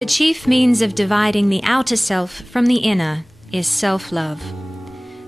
The chief means of dividing the outer self from the inner is self love.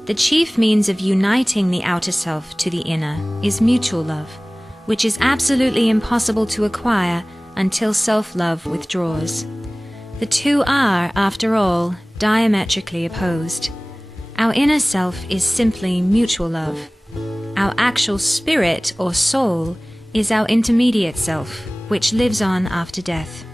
The chief means of uniting the outer self to the inner is mutual love, which is absolutely impossible to acquire until self love withdraws. The two are, after all, diametrically opposed. Our inner self is simply mutual love. Our actual spirit or soul is our intermediate self, which lives on after death.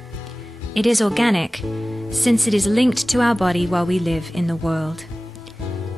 It is organic, since it is linked to our body while we live in the world.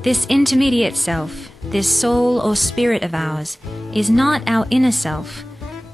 This intermediate self, this soul or spirit of ours, is not our inner self,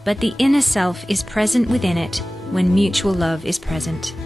but the inner self is present within it when mutual love is present.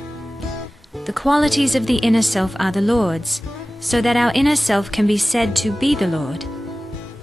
The qualities of the inner self are the Lord's, so that our inner self can be said to be the Lord.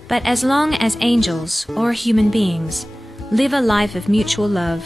But as long as angels, or human beings, live a life of mutual love,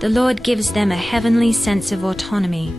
the Lord gives them a heavenly sense of autonomy,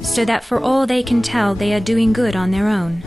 so that for all they can tell they are doing good on their own.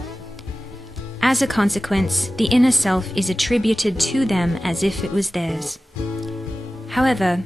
As a consequence, the inner self is attributed to them as if it was theirs. However,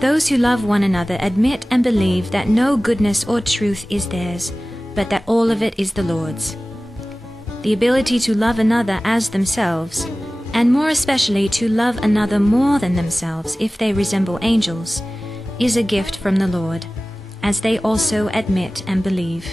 those who love one another admit and believe that no goodness or truth is theirs, but that all of it is the Lord's. The ability to love another as themselves, and more especially to love another more than themselves if they resemble angels, is a gift from the Lord, as they also admit and believe.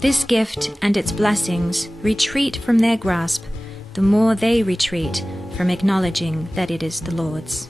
This gift and its blessings retreat from their grasp the more they retreat from acknowledging that it is the Lord's.